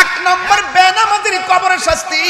এক নম্বর বেনামাজির কবরের শাস্তি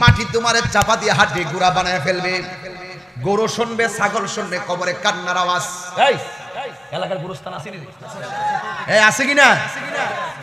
মাটি তোমার চাপা দিয়ে হাঁটে গুড়া বানায় ফেলবে। গরু শুনবে ছাগল শুনবে কবরে কান্নার আওয়াজ। এই এলাকার গুরুস্থান আসেনি এই আছে কিনা?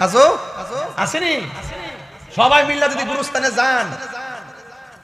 আসো। আসেনি। সবাই মিল্লা যদি গুরুস্থানে যান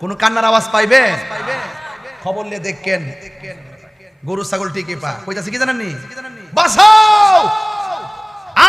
কোন কান্নার আওয়াজ পাইবে? খবর নিয়ে দেখেন গরু ছাগল ঠিকই পা কইতাছে কি জানেননি? বাসাও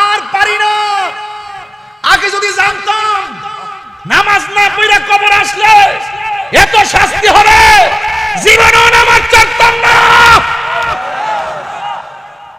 আর পারি না! আগে যদি জানতাম নামাজ না পড়ে কবর আসলে এত শাস্তি হবে জীবনেও নামাজ চড়তাম না।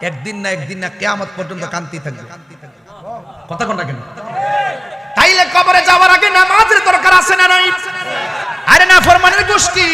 একদিন না একদিন না কেয়ামত পর্যন্ত কান্তি থাকবে। কথা কোনটা কেন? তাইলে কবরে যাওয়ার আগে নামাজের দরকার আছে না নাই? আরে না ফরমানের গোষ্ঠী।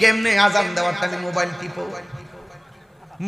কেমনে আজান দেওয়ার টাইমে মোবাইল টিপো?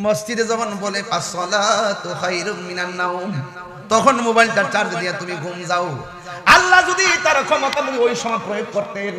মসজিদে যখন বলে আসসালাতু খায়রুম মিনান নাওম। তখন মোবাইলটা চার্জ দিয়ে তুমি ঘুম যাও। আল্লাহ যদি তার ক্ষমতা যদি ওই সময় প্রয়োগ করতেন,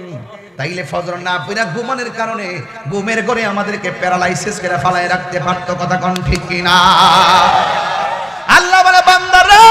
তাইলে ফজর না পড়া ঘুমানোর কারণে ঘুমের ঘরে আমাদেরকে প্যারালাইসিস করে ফালায় রাখতে পারতো কথা কোন ঠিক কিনা? আল্লাহ বলে বান্দারা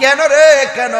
কেন রে, কেন?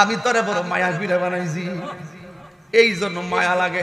আমি তোরে বড় মায়া বিরে বানাইছি। এই জন্য মায়া লাগে।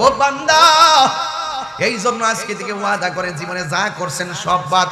ও বান্দা, এই জন্য আজকে থেকে ওয়াদা করে জীবনে যা করছেন সব বাদ।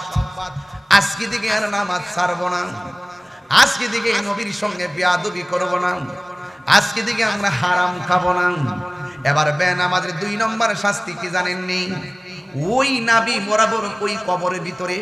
আজকে থেকে আর নামাজ ছাড়বো না। আজকে এই নবীর সঙ্গে বিয়াদবি করব না। আজকে থেকে আমরা হারাম খাব না। এবার বেন আমাদের দুই নম্বর শাস্তি কি জানেননি? ওই নাবি বরাবর ওই কবরের ভিতরে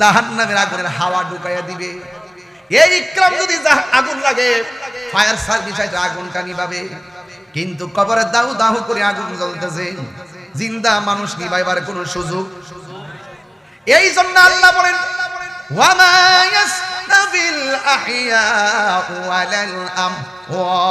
জাহান্নামের আগুনের হাওয়া ঢুকাইয়া দিবে। এই ইকরাম যদি আগুন লাগে, ফায়ার সার্ভিস আগুনটা নিভাবে। কিন্তু কবরে দাউ দাউ করে আগুন জ্বলতেছে। জিন্দা মানুষ নিভাইবার কোনো সুযোগ। এই জন্য আল্লাহ বলেন ওয়ামা ইয়াস্তাবিল আহইয়া ওয়ালাল আমওয়াত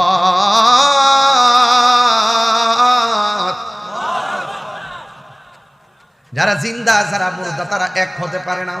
যারা জিন্দা, যারা মুর্দা, তারা এক হতে পারে না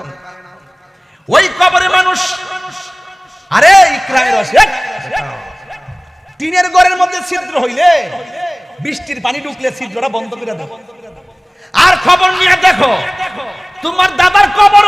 ওই কবরে মানুষ, আরে ইকরামের! টিনের ঘরের মধ্যে ছিদ্র হইলে বৃষ্টির পানি ঢুকলে ছিদ্রটা বন্ধ করে দাও আর খবর নিয়ে দেখো, তোমার দাদার কবর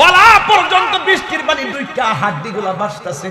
গলা পর্যন্ত বৃষ্টির পানি দুইটা হাড্ডি গুলা বাসতেছে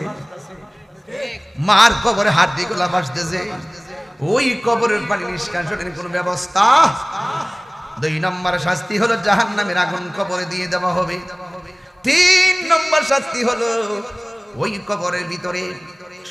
মার কবরে হাড্ডি গুলা বাসতেছে ওই কবরের পানি নিষ্কাশনের কোনো ব্যবস্থা? দুই নম্বর শাস্তি হলো জাহান নামের আগুন কবরে দিয়ে দেওয়া হবে। তিন নম্বর শাস্তি হলো ওই কবরের ভিতরে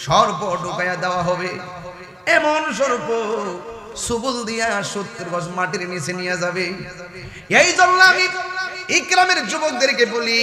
সর্প ঢুকাইয়া দেওয়া হবে। এমন সর্প সুবুল দিয়া সত্তর গজ মাটির নিচে নিয়ে যাবে। এই জন্য আমি ইকরামের যুবকদেরকে বলি,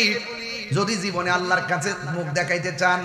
যদি জীবনে আল্লাহর কাছে মুখ দেখাইতে চান,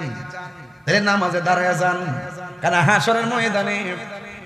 তাহলে নামাজে দাঁড়ায় যান। কারণ হাসরের ময়দানে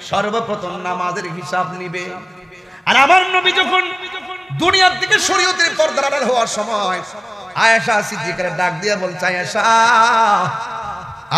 সর্বপ্রথম নামাজের হিসাব নিবে। আর আমার নবী যখন দুনিয়ার দিকে শরীয়তের পর্দার আড়াল হওয়ার সময় আয়েশা সিদ্দিকের ডাক দিয়ে বলছে, আয়েশা,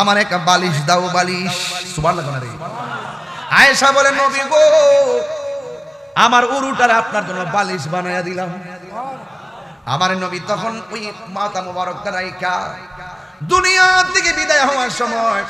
আমার একটা বালিশ দাও, বালিশ। সুবহানাল্লাহ রে? আয়েশা বলে, নবী গো, আমার উরুটার আপনার জন্য বালিশ বানায়া দিলাম। আমার নবী তখন ওই মাতা মোবারকটা দুনিয়ার থেকে বিদায় হওয়ার সময়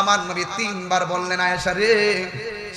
আমার নবী তিনবার বললেন, আয়েশা রে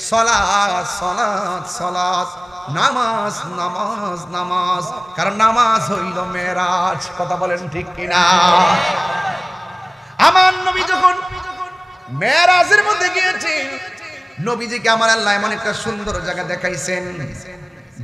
সলাত সলাত সলাত নামাজ নামাজ নামাজ, কারণ নামাজ হইল মেরাজ। কথা বলেন ঠিক কিনা? আমার নবী যখন মেরাজের মধ্যে গিয়েছেন নবীজিকে আমার আল্লাহ এমন একটা সুন্দর জায়গা দেখাইছেন,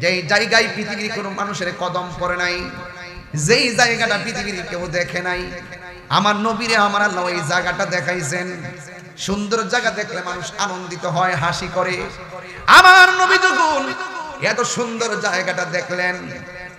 যেই জায়গায় পৃথিবীর কোনো মানুষের কদম পড়ে নাই, যেই জায়গাটা পৃথিবীর কেউ দেখে নাই, আমার নবীরে আমার আল্লাহ এই জায়গাটা দেখাইছেন। সুন্দর জায়গা দেখলে মানুষ আনন্দিত হয়, হাসি করে। আমার নবী যখন এত সুন্দর জায়গাটা দেখলেন,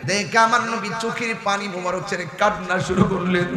দেখে আমার নবী চোখের পানি মোবারক ছেড়ে কাটনা শুরু করলেন।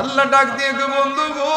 আল্লাহ ডাক দিয়ে বন্ধু গো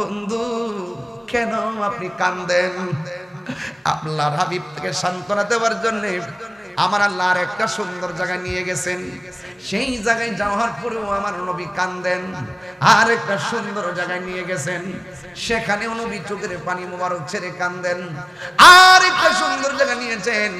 বন্ধু, কেন আপনি কান্দেন? আপনার হাবিব থেকে সান্ত্বনা দেওয়ার জন্য আমার আল্লাহ একটা সুন্দর জায়গায় নিয়ে গেছেন। সেই জায়গায় যাওয়ার পরেও আমার নবী কান্দেন, আর একটা সুন্দর জায়গায় নিয়ে গেছেন। সেখানেও নবী চোখের পানি মোবারক ছেড়ে কান্দেন, আর একটা সুন্দর জায়গা নিয়েছেন।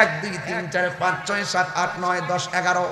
এক, দুই, তিন, চার, পাঁচ, ছয়, সাত, আট, নয়, দশ, এগারো।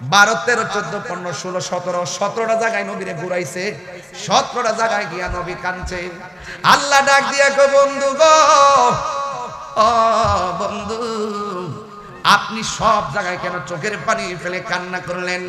বারো, তেরো, চোদ্দ, পনেরো, ষোলো, সতেরো, সতেরোটা জায়গায় নবীরে ঘুরাইছে, সতেরোটা জায়গায় গিয়া নবী কানছে আল্লাহ ডাক দিয়া গো বন্ধু গো বন্ধু, আপনি সব জায়গায় কেন চোখের পানি ফেলে কান্না করলেন?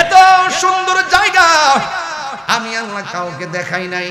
এত সুন্দর জায়গা, আমি আল্লাহ কাউকে দেখাই নাই।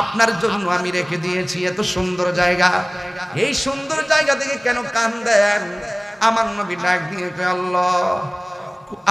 আপনার জন্য আমি রেখে দিয়েছি এত সুন্দর জায়গা। এই সুন্দর জায়গা থেকে কেন কান দেন আমার নবী ডাক দিয়ে আল্লাহ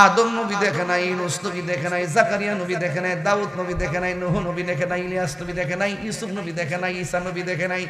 আদম নবী দেখে নাই, ইউনুস নবী দেখে নাই, জাকারিয়া নবী দেখে নাই, দাউদ নবী দেখে নাই, নূহ নবী দেখে নাই, ইলিয়াস নবী দেখে নাই, ইউসুফ নবী দেখে নাই, ঈসা নবী দেখে নাই।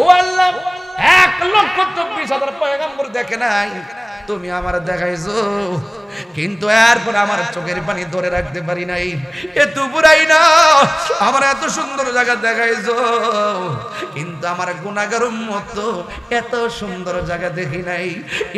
ও আল্লাহ, এক লক্ষ চব্বিশ হাজার পয়গাম্বর দেখে নাই। তুমি আমার দেখাইছো, কিন্তু এরপর আমার চোখের পানি ধরে রাখতে পারি নাই। এত বুড়াই না, আমার এত সুন্দর জায়গা দেখাইছো, কিন্তু আমার গুণাগার মতো এত সুন্দর জায়গা দেখি নাই।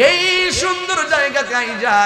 এই সুন্দর জায়গা কাই যা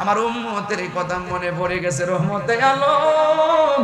আমার উম্মতের কথা মনে পড়ে গেছে, রহমতে আলম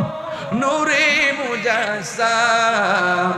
নূরে মুজাসাম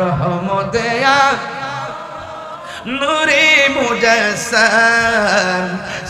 রহমতে নূরে মুজাসসাম,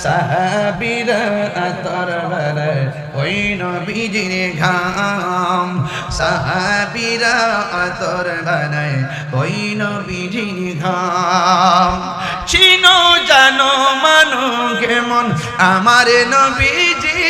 সাহাবীরা আতর ওই নবীজির ঘাম। সাহাবীরা আতর ওই নবীজির ঘাম। চিনো, জানো মানো কেমন? আমার নবীজি,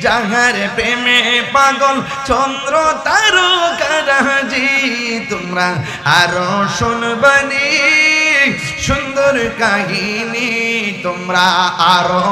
যাহার প্রেমে পাগল, চন্দ্র তারকারাজি। তোমরা আরও শুনবানি, সুন্দর কাহিনী, তোমরা আরও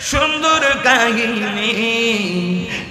সুন্দর কাহিনী।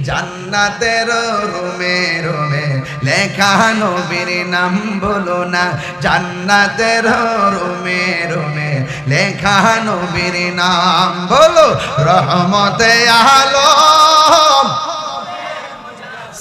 জান্নাতের রুমে রুমে লেখা নবীর নাম বলো না। জান্নাতের রুমে রুমে লেখা নবীর নাম বলো। রহমতে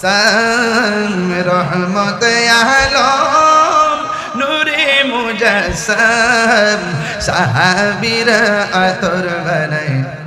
সাম, রহমতে আলম। নূরে মুজাসসাম সাহাবীরা আতর বানায়।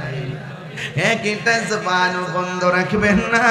একটা জবান বন্ধ রাখবেন না।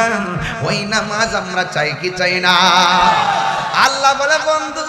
ওই নামাজ আমরা চাই কি চাই না? আল্লাহ বলে, বন্ধু,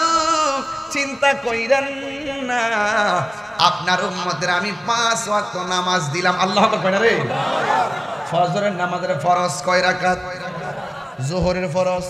চিন্তা কইরেন না। আপনার উম্মতের আমি পাঁচ ওয়াক্ত নামাজ দিলাম। আল্লাহ কয় রে? ফজরের নামাজের ফরজ কয় রাকাত? জোহরের ফরজ?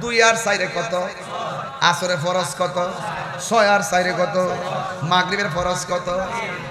দুই আর সাইরে কত? আসরে ফরজ কত? ছয় আর সাইরে কত? মাগরিবের ফরজ কত?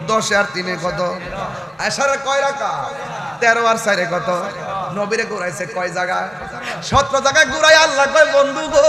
দশ আর তিনে কত? আসারে কয় রাখা তেরো আর সাইরে কত? নবীরে ঘুরাইছে কয় জায়গা? সতেরো জায়গায় ঘুরাই আল্লাহ কয়, বন্ধু গো,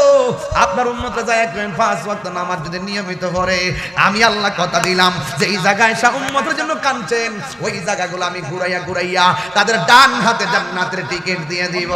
আপনার উন্নত যায় একজন পাঁচ ওয়াক্ত নামাজ যদি নিয়মিত করে আমি আল্লাহ কথা দিলাম, যে এই জায়গায় সা উম্মতের জন্য কাঁদছেন, ওই জায়গাগুলো আমি ঘুরাইয়া ঘুরাইয়া তাদের ডান হাতে জান্নাতের টিকিট দিয়ে দিব।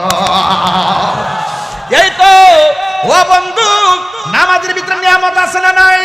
এই তো, ও বন্ধু, নামাজের ভিতরে নিয়ামত আছে না নাই?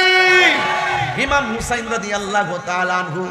ইমাম হুসাইন রাদিয়াল্লাহু তাআলা আনহু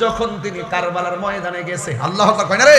যখন তিনি কারবালার ময়দানে গেছে আল্লাহ কয় না রে?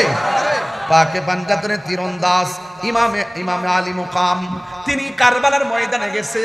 পাকে পাঞ্জাতনের তীরন্দাজ ইমামে ইমামে আলী মুকাম। তিনি কারবালার ময়দানে গেছে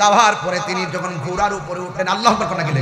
যাওয়ার পরে তিনি যখন ঘোড়ার উপরে উঠলেন আল্লাহ কোনা গেলে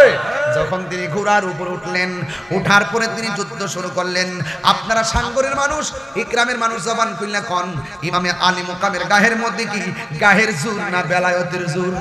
এই যখন তিনি ঘোড়ার উপরে উঠলেন উঠার পরে তিনি যুদ্ধ শুরু করলেন। আপনারা সাঙ্গরের মানুষ ইকরামের মানুষ জবান খুলনা কন ইমামে আলী মুকামের গাহের মধ্যে কি? গাহের জোর না বেলায়তের জোর?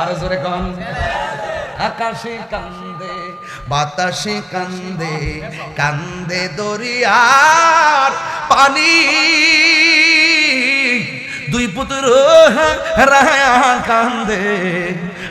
আরও জোরে কন। আকাশে কান্দে, বাতাসে কান্দে কান্দে দরিয়ার পানি। দুই পুত্র রায়া কান্দে,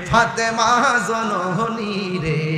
ফাতেমা জননী রে।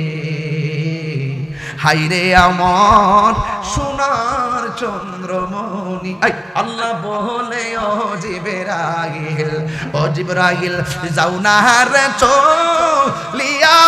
হাইরে আমার, সোনার চন্দ্রমণি। আই, আল্লাহ বলে অজিবের রাগিল অজিব রাগিল যাও না চলিয়া।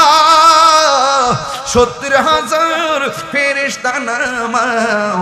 সত্তর হাজার ফেরিস্তা নামাও,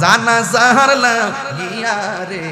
জানা জাহার লাগিয়া রে।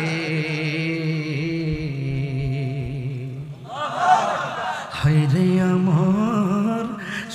হাইরে আমার,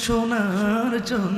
সোনার চন্দ্রমণি।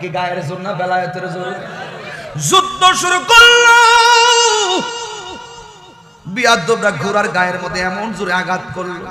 কি গায়ের জোর না বেলায়েতের জোর? যুদ্ধ শুরু করল। বিয়াদ্দবরা ঘোড়ার গায়ের মধ্যে এমন জোরে আঘাত করল।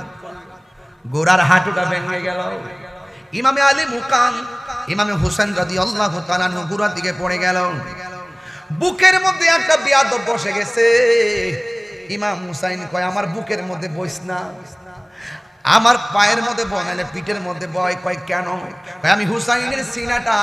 ঘোড়ার হাঁটুটা ভেঙে গেল। ইমামে আলী মুকাম ইমামে হোসেন রাদি আল্লাহ তালানহু ঘোড়ার দিকে পড়ে গেল। বুকের মধ্যে একটা বিয়াদব বসে গেছে। ইমাম হুসাইন কয়, আমার বুকের মধ্যে বইস না। আমার পায়ের মধ্যে বয়, নাহলে পিঠের মধ্যে বয় কয় কেন? আমি হুসাইনের সিনাটা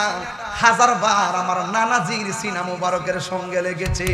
হাজার বার আমার নানাজির সিনা মুবারকের সঙ্গে লেগেছে।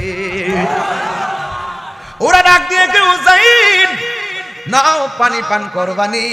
ওরা ডাক দিয়ে কেউ হুসাইন, নাও পানি পান করবানি।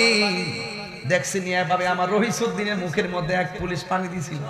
দেখছি নিয়ে ভাবে আমার রহিসুদ্দিনের মুখের মধ্যে এক পুলিশ পানি দিছিল।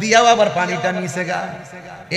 দিয়াও আবার পানিটা নিচে গা।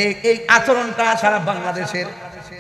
এই এই আচরণটা সারা বাংলাদেশের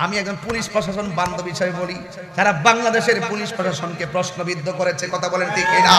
আমি একজন পুলিশ প্রশাসন বান্ধব বিষয় বলি সারা বাংলাদেশের পুলিশ প্রশাসনকে প্রশ্নবিদ্ধ করেছে, কথা বলেন ঠিক না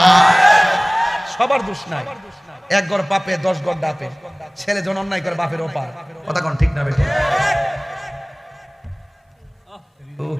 সবার দোষ নাই। এক গড় পাপে দশ গড় ডাপে। ছেলে জন অন্যায় করে, বাপের ওপার। কথা কোন ঠিক না বেটা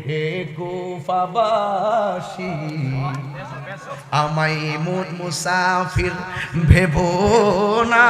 হে কুফাবাসী আমায় মুদ মুসাফির ভেব না।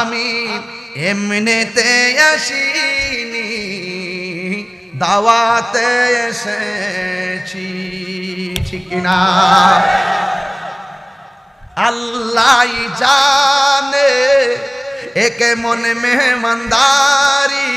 আমি এমনিতে আসিনি দাওয়াতে এসেছি, ঠিক না আল্লাহ জানে একে মনে মেহমানদারি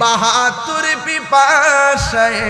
বাহাতুর পিপাসায়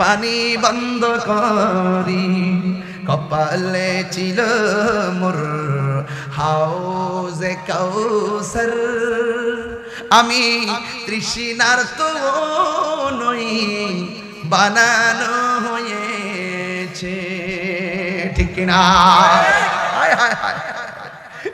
পানি বন্ধ করি, কপালে ছিল মোর হাউজে কৌসর আমি তৃষ্ণার তো নই বানানো হয়েছে। ঠিক না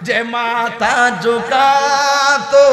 যে মাতা জোকাতো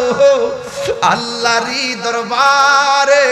আল্লাহরি দরবারে,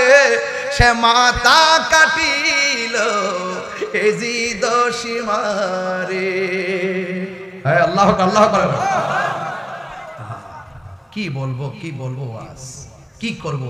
সে মাতা কাটিল এজি দোষিমারে হ্যাঁ আল্লাহ আল্লাহ করে কি বলব কি বলব আজ কি করব?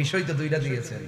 বিষয় তো দুইটা দিয়েছেন।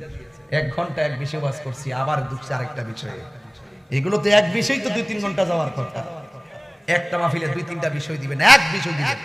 এক ঘণ্টা এক বিষয় ওয়াজ করছি আবার দুঃখছে আরেকটা বিষয়ে। এগুলো তো এক বিষয় তো দুই তিন ঘণ্টা যাওয়ার কথা। একটা মাহফিলে দুই তিনটা বিষয় দিবেন এক বিষয় দিবেন।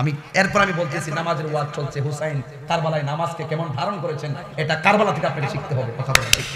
আমি এরপর আমি বলতেছি নামাজের ওয়াজ চলছে। হুসাইন কারবালায় নামাজকে কেমন ধারণ করেছেন এটা কারবালা থেকে আপনাকে শিখতে হবে কথা বলে ঠিক?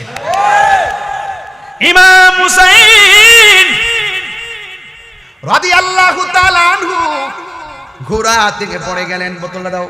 ইমাম হুসাইন রাদিয়াল্লাহু তাআলা আনহু ঘোড়া থেকে পড়ে গেলেন, বোতলটা দাও।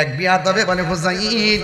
এক বিয়া তবে বলে হুসাইন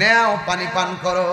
নেও, পানি পান করো।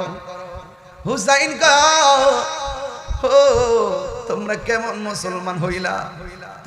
হুসাইন ও তোমরা কেমন মুসলমান হইলা?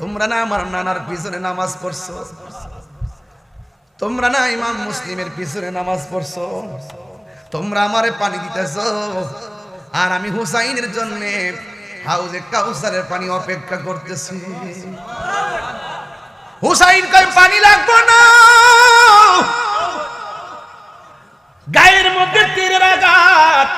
তোমরা না আমার নানার পিছনে নামাজ পড়ছো? তোমরা না ইমাম মুসলিমের পিছনে নামাজ পড়ছো? তোমরা আমারে পানি দিতেছো? আর আমি হুসাইনের জন্য হাউজে কাউসারের পানি অপেক্ষা করতেছি। হুসাইন কয়, পানি লাগবো না। গায়ের মধ্যে তীরের আঘাত,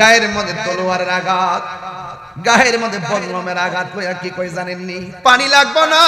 গায়ের মধ্যে তলোয়ারের আঘাত, গায়ের মধ্যে বদলমের আঘাত কইয়া কি কই জানেননি? পানি লাগবো না।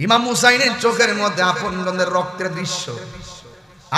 ইমাম হুসাইনের চোখের মধ্যে আপন বন্ধের রক্তের দৃশ্য,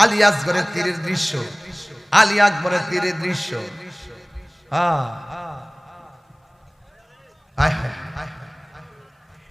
আলী আসগরের তীরের দৃশ্য, আলী আকবরের তীরের দৃশ্য। হায় হায়।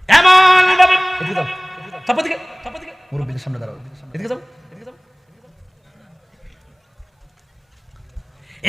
এমন ভাবে এদিকে যাও। তারপর দিকে তারপর দিকে মুরব্বীদের সামনে দাঁড়াও এদিকে যাও।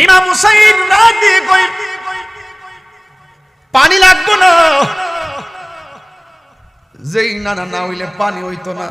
ইমাম হুসাইন রাগ দিয়ে কই? পানি লাগবো না। যেই নানা না হইলে পানি হইতো না।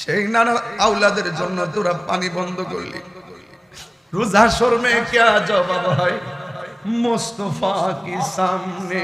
সেই নানা আউলাদের জন্য তোরা পানি বন্ধ করলি। রোজা শর্মে কে জবাব হয় মোস্তফা কি সামনে?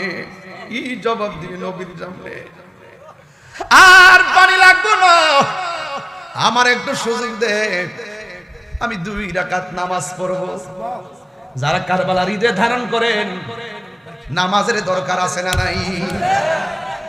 ই জবাব দিবি নবীর সামনে আর পানি লাগবো না। আমার একটু সুযোগ দে। আমি দুই রাকাত নামাজ পড়ব। যারা কারবালার ঈদে ধারণ করেন, নামাজের দরকার আছে না নাই?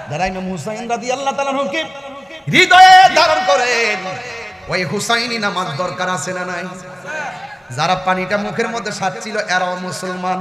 যারা হুসাইন রাদিয়াল্লাহু তাআলা হুকে হৃদয়ে ধারণ করেন। ওই হুসাইনি নামাজ দরকার আছে না নাই? যারা পানিটা মুখের মধ্যে সাচ্ছিল এরাও মুসলমান।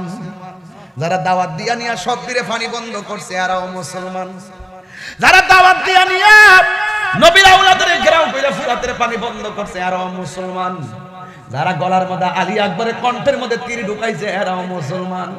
যারা দাওয়াত দিয়া নিয়া সব দিরে পানি বন্ধ করছে, এরাও মুসলমান। যারা দাওয়াত দিয়া নিয়া নবীর আউলাদের ঘেরাও কইরা ফুরাতের পানি বন্ধ করছে, এরাও মুসলমান। যারা গলার মধ্যে আলী আকবরের কণ্ঠের মধ্যে তীর ঢুকাইছে, এরাও মুসলমান।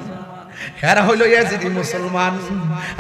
এরা হইল ইয়াজিদি মুসলমান,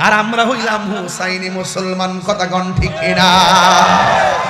আর আমরা হইলাম হুসাইনি মুসলমান, কথা গণ ঠিক কিনা?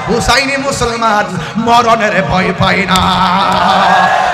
হুসাইনি মুসলমান, মরণের ভয় পাই না।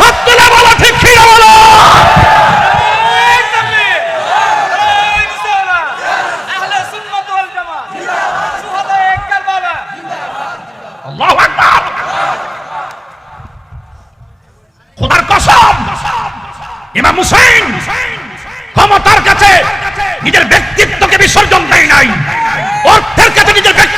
হাত তুলে বলো, ঠিক কিনা বলো?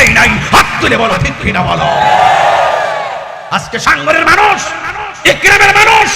দেয় নাই। হাত তুলে বলো, ঠিক কিনা বলো? আজকে সাঙ্গরের মানুষ ইকরামের মানুষ,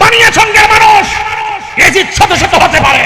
বানিয়ে সঙ্গের মানুষ, এজিদ শত শত হতে পারে।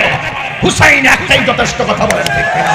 হুসাইন একটাই যথেষ্ট কথা বলেন ঠিক কিনা?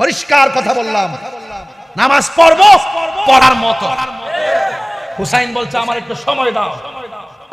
পরিষ্কার কথা বললাম। নামাজ পড়ব, পড়ার মতো। হুসাইন বলছে, আমার একটু সময় দাও।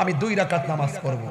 আমি দুই রাকাত নামাজ পড়ব।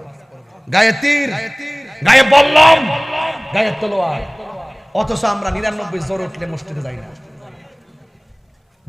গায়ে তীর, গায়ে বললাম, গায়ে তলোয়ার। অথচ আমরা নিরানব্বই জোর উঠলে মসজিদে যাই না।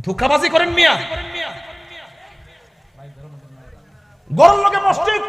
ধোকাবাজি করেন মিয়া। গরম লোকে মসজিদ।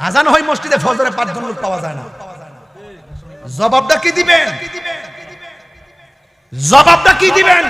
আজান হয় মসজিদে, ফজরে পাঁচজন লোক পাওয়া যায় না। জবাবটা কি দিবেন? জবাবটা কি দিবেন?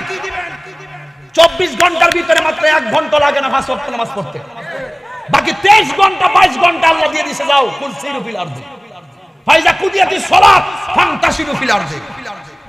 চব্বিশ ঘণ্টার ভিতরে মাত্র এক ঘণ্টা লাগে না ওয়াক্ত নামাজ পড়তে। বাকি তেইশ ঘণ্টা, বাইশ ঘণ্টা আল্লাহ দিয়ে দিছে, যাও কুলসিরু ফিল আরদি। ফাইজা কুদিয়াতি সলাত ফান্তাসিরু ফিল আরদি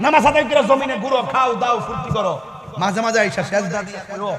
নামাজ আদায় করে জমিনে ঘুরো খাও, দাও, ফুর্তি করো। মাঝে মাঝে আইসা সেজদা দিয়ে করো।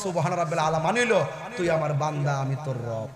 সুবহান রাব্বিল আলা মানিল তুই আমার বান্দা, আমি তোর রব।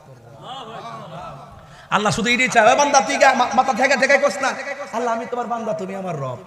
আল্লাহ শুধু এটাই চায় বান্দা, তুই মাথা থেকে থেকে কস না। আল্লাহ, আমি তোমার বান্দা, তুমি আমার রব।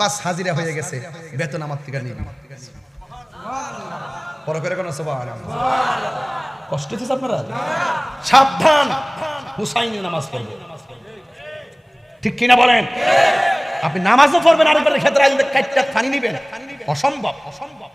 বাস হাজিরা হয়ে গেছে, বেতন আমার থেকে নিবি। বড় করে কোন সুবহান কষ্ট হচ্ছে আপনারা? সাবধান। হুসাইনি নামাজ পড়বে। ঠিক কিনা বলেন? আপনি নামাজও পড়বেন আরেকবার ক্ষেত্রে আইলে কাইটটা ফানি নিবেন। অসম্ভব অসম্ভব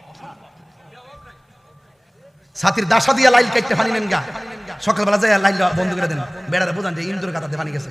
সাথীর দাসা দিয়া লাইল কাইটতে ফানি নেন গা। সকালবেলা যায় লাইল বন্ধ করে দেন। বেড়ারে বোঝান যে ইন্দুর কাটাতে ফানি গেছে।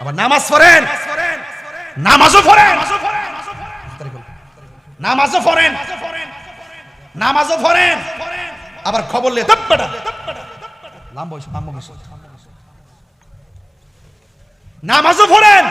আবার নামাজ পড়েন। নামাজও পড়েন। নামাজও পড়েন। নামাজও পড়েন। আবার খবর লে তপ্পাটা লাম বয়স লাম বয়স নামাজও পড়েন,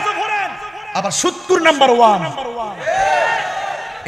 আবার সত্তর নাম্বার ওয়ান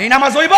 এই নামাজ হইব?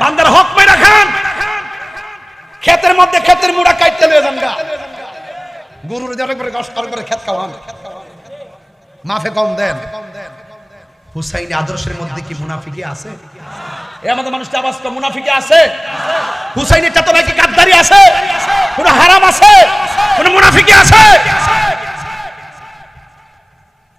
বান্দার হক মেরা খান। ক্ষেতের মধ্যে ক্ষেতের মুড়া কাটতে লয়ে যান গা। গরুর যারা করে গাছ করে খেত খাওয়ান। মাফে কম দেন। হুসাইন আদর্শের মধ্যে কি মুনাফিকি আছে? এ আমাদের মানুষটা আবাস তো মুনাফিকি আছে। হুসাইনের চেতনায় কি গাদ্দারি আছে? কোন হারাম আছে? কোন মুনাফিকি আছে?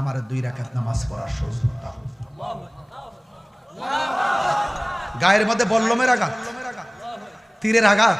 আমার দুই রাকাত নামাজ পড়ার সুযোগ দাও গায়ের মধ্যে বল্লমের আঘাত তীরের আঘাত।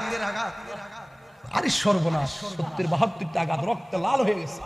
আরে সর্বনাশ। সত্যের বাহাত্তরটা আঘাত রক্ত লাল হয়ে গেছে।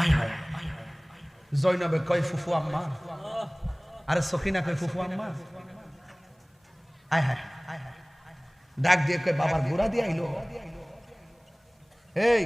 আয় হায় জৈনবে কয় ফুফু আম্মা আরে সখিনা কয় ফুফু আম্মা আয় হায় ডাক দিয়ে কয় বাবার গোড়া দিয়ে আইলো এই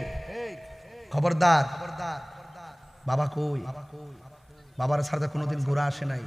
খবরদার, বাবা কই? বাবার ছাড়া কোনোদিন গোড়া আসে নাই।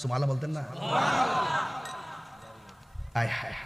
সুমালা বলতেন না? আয় হায়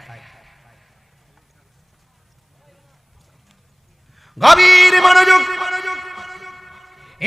গভীর মনোযোগ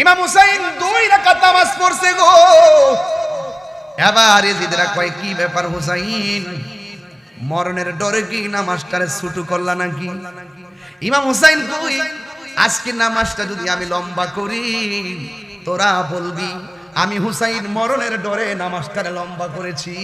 ইমাম হুসাইন দুই রাকাত নামাজ পড়ছে গো। এবার এজিদরা কয়, কি ব্যাপার হুসাইন? মরণের ডরে কি নামাজটারে ছুটু করলা নাকি? ইমাম হুসাইন কই, আজকে নামাজটা যদি আমি লম্বা করি, তোরা বলবি, আমি হুসাইন মরণের ডরে নামাজটারে লম্বা করেছি।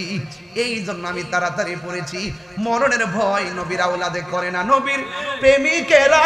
এই জন্য আমি তাড়াতাড়ি পড়েছি। মরণের ভয় নবীর আওলাদে করে না। নবীর প্রেমিকেরা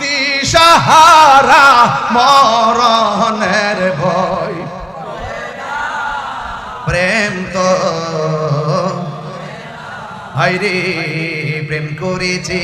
দিশাহারা মরণের ভয়। প্রেম তো হাইরে প্রেম করেছে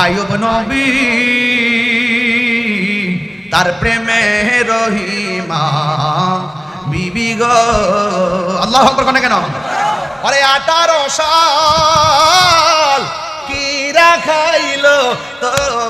আয়ুব নবী। তার প্রেমে রহিমা বিবি গো। আল্লাহ আকবার কোনে কেন? আরে আঠারো সাল কি রাখাইল তবু প্রেম তো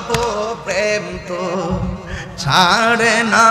ছাড়ে না।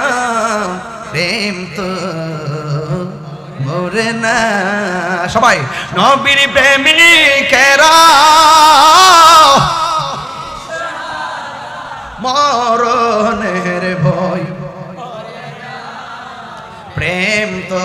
প্রেম তো মরে না। সবাই, নবীর প্রেমিকেরা মরণের ভয়। প্রেম তো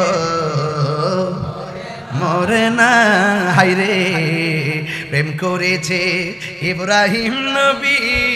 মরে না। হাইরে প্রেম করেছে ইব্রাহিম নবী।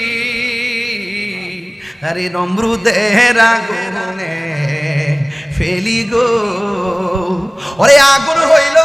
আরে নমরুদের আগুনে ফেলি গো। ওরে আগুন হইল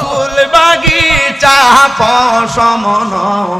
ফুল বাগিচা পশমন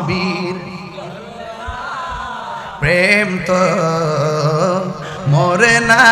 বীর প্রেম তো মরে না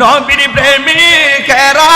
নবীর প্রেমিকেরা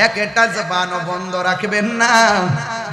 একটা জবান বন্ধ রাখবেন না।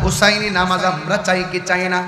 হুসাইনি নামাজ আমরা চাই কি চাই না?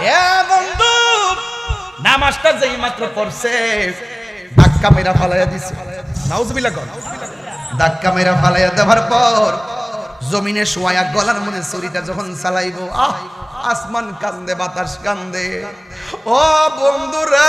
এ বন্ধু, নামাজটা যেই মাত্র পড়ছে, ধাক্কা মেরা ফালাইয়া দিছে। ধাক্কা মেরা ফালাইয়া দেওয়ার পর জমিনে শোয়া গলার মধ্যে ছুরিটা যখন চালাইব, আহ, আসমান কান্দে, বাতাস কান্দে। ও বন্ধুরা,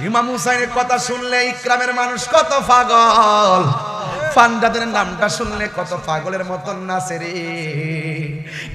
ইমাম হুসাইনের কথা শুনলে ইকরামের মানুষ কত পাগল। ফান্ডাদের নামটা শুনলে কত পাগলের মতন নাচে রে।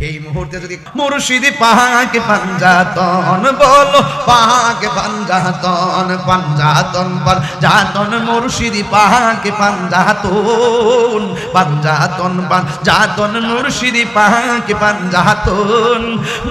এই মুহূর্তে যদি মুর্শিদি পাহাকে পাঞ্জাতন বলো পাহাকে পাঞ্জাতন পাঞ্জাতন পাঞ্জাতন মুর্শিদি পাহাকে পাঞ্জাতন পাঞ্জাতন পাঞ্জাতন মুর্শিদি পাহাকে পাঞ্জাতন।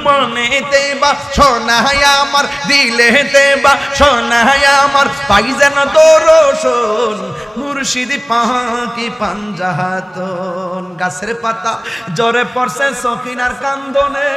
মনেতে বা সোনায় আমার, দিলেতে বা সোনায় আমার, পাই যেন তোর শোন মুর্শিদি পাহাকি পাঞ্জাতন গাছের পাতা জরে পড়ছে সখিনার কান্দনে।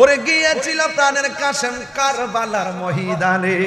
ওরে গিয়েছিল প্রাণের কাশেম কারবালার মহিদানে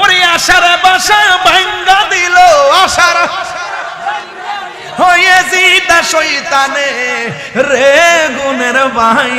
ওরে আশার বাসা ভাঙ্গা দিল আশার। হয়ে জিতা শৈতানে রে গুণের ভাই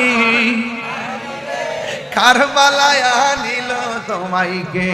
কারবালায় আনিল তোমাইকে।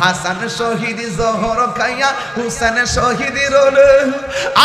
হাসান শহীদ জহর খাইয়া, হুসেন শহীদ রোল।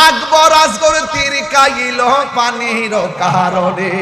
আকবর আসগর তীর কাইল পানির কারণে।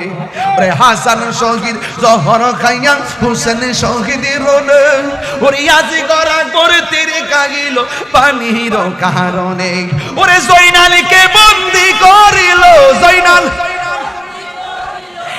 ওরে হাসান শহীদ জহর খাইয়া, হুসেন শহীদ রোল। ওরে আজিগর আকবর তীর কাইল পানির কারণে। ওরে জৈনালকে বন্দি করিল জৈনাল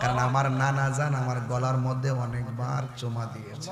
কারণ আমার নানা জান আমার গলার মধ্যে অনেকবার চুমা দিয়েছে।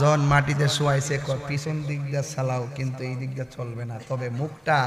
যখন মাটিতে শোয়াইছে পিছন দিক দিয়ে সালাও কিন্তু এই দিক দিয়ে চলবে না। তবে মুখটা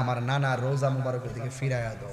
আমার নানা রোজা মুবারকের দিকে ফিরাইয়া দাও।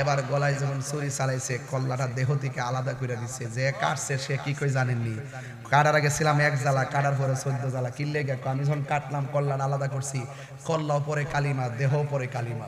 এবার গলায় যখন ছুরি চালাইছে, কল্লাটা দেহ থেকে আলাদা করে দিচ্ছে যে কাটছে সে কি কই জানেননি? কাটার আগে ছিলাম এক জ্বালা, কাটার পরে চোদ্দ জ্বালা। কিনলে গে আমি যখন কাটলাম, কল্লাটা আলাদা করছি কল্লা পরে কালিমা দেহ পরে কালিমা।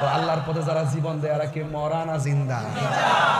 তো আল্লাহর পথে যারা জীবন দেয়, এরা কি মরানা জিন্দা?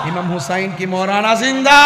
ইমাম হুসাইন কি মরানা জিন্দা?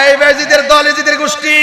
এই বেজিদের দল, এজিদের গোষ্ঠী।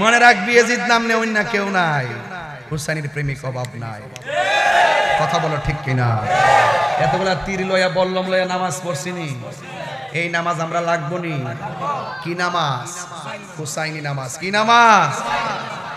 মনে রাখবি, এজিদ নাম নে অন্য কেউ নাই। হুসাইনের প্রেমিক অভাব নাই। কথা বলো ঠিক কিনা? এতগুলা তীর লয়া বল্লম লয়া নামাজ পড়ছিনি। এই নামাজ আমরা লাগবো নি কি নামাজ? হুসাইনি নামাজ। কি নামাজ?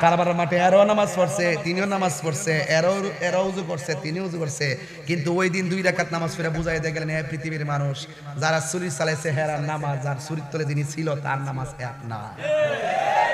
কারবার মাঠে এরও নামাজ পড়ছে, তিনিও নামাজ পড়ছে, এরও এরও উজু করছে, তিনিও উজু করছে। কিন্তু ওই দিন দুই রাকাত নামাজ ফিরে বুঝাই দিয়ে গেলেন হ্যাঁ পৃথিবীর মানুষ, যারা চুরি চালাইছে হেরার নামাজ, যার চুরির তলে যিনি ছিল, তার নামাজ এক না।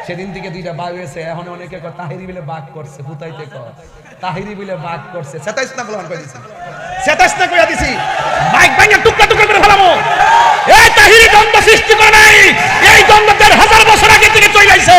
সেদিন থেকে দুইটা বাঘ হয়েছে, এখন অনেকে তাহিরি বলে বাঘ করছে। হুতাইতে কয়, তাহিরি বলে বাঘ করছে। সেতাইশ না বলে কয়ে দিছি সেতাইশ না কইয়া দিছি, মাইক ভাঙে টুকরা টুকরা করে ফেলামো। এই তাহিরি দ্বন্দ্ব সৃষ্টি করে নাই। এই দ্বন্দ্ব দেড় হাজার বছর আগে থেকে চলে আইছে।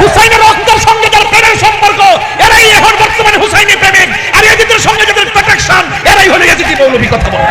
হুসাইনের রক্তের সঙ্গে তার প্রেমের সম্পর্ক, এরাই এখন বর্তমানে হুসাইনি প্রেমিক। আর এদের সঙ্গে যাদের প্রোটেকশন এরাই হলো এজিদি মৌলবী কথা বলে।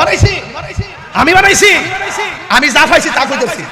বানাইছি। আমি বানাইছি। আমি যা পাইছি তা কইতেছি।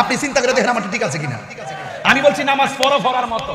আপনি চিন্তা করে দেখেন আমার ঠিক আছে কিনা। আমি বলছি নামাজ পড়ো পড়ার মতো।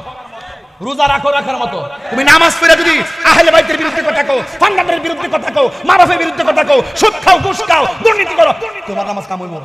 রোজা রাখো রাখার মতো। তুমি নামাজ পড়ে যদি আহলে বাইতের বিরুদ্ধে কথা কও ফান্ডাদের বিরুদ্ধে কথা কও মারাফের বিরুদ্ধে কথা কও সুদ খাও ঘুষ খাও দুর্নীতি করো তোমার নামাজ কাম হইব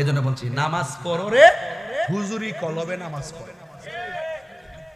এই জন্য বলছি নামাজ পড়ো রে হুজুরি কলবে নামাজ পড়ে।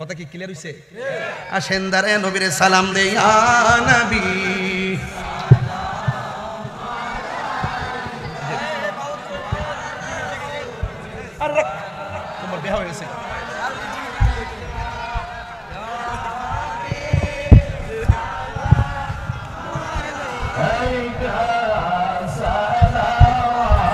কথা কি ক্লিয়ার হইছে? আসেন দারে নবীরে সালাম দে নবী। 表演性。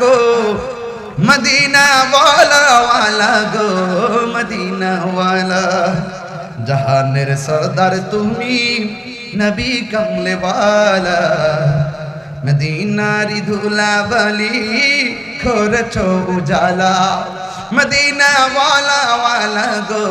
गो मदीना वाला वाला गो, मदीना वाला। जहाँ निर सरदार तुम्हें नबी कमले वाला। मदीना रिधुला बली, खोर छो उजाला। মদিনা গো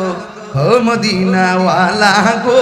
হো মদিনা ওয়ালা গো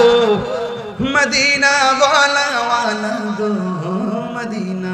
মদিনা গো মদিনা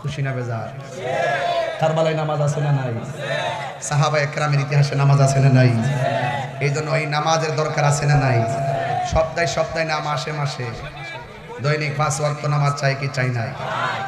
খুশি না বেজার? কারবালায় নামাজ আছে না নাই? সাহাবা একরামের ইতিহাসে নামাজ আছে না নাই? এই জন্য ওই নামাজের দরকার আছে না নাই? সপ্তাহে সপ্তাহে না মাসে মাসে। দৈনিক পাঁচ ওয়াক্ত নামাজ চাই কি চাই নাই?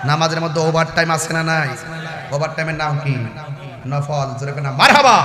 নামাজের মধ্যে ওভার টাইম আছে না নাই? ওভার টাইমের নাম কি? নফল যেরকম না মারহাবা!